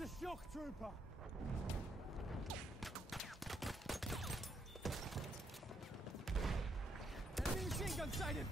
There's a shock trooper! Enemy machine gun sighted!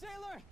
Sailor!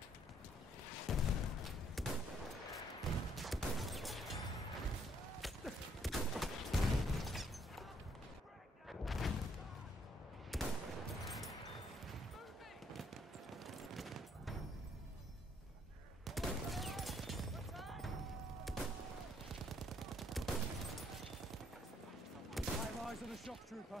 A shock trooper.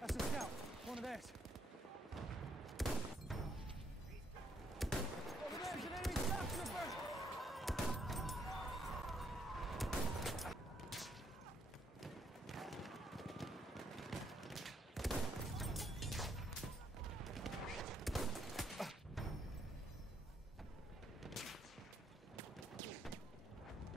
That's a scout. One of theirs. Over there's an enemy shock trooper!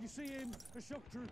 You see him? A shock trooper.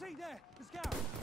See there, the scout!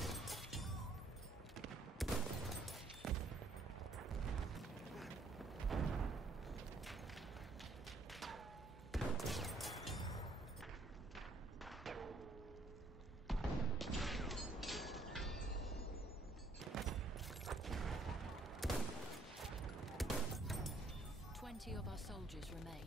Soldiers remain.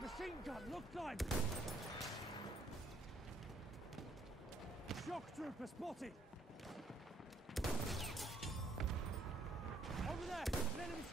Machine gun, look time! Shock trooper spotted! Over there, an enemy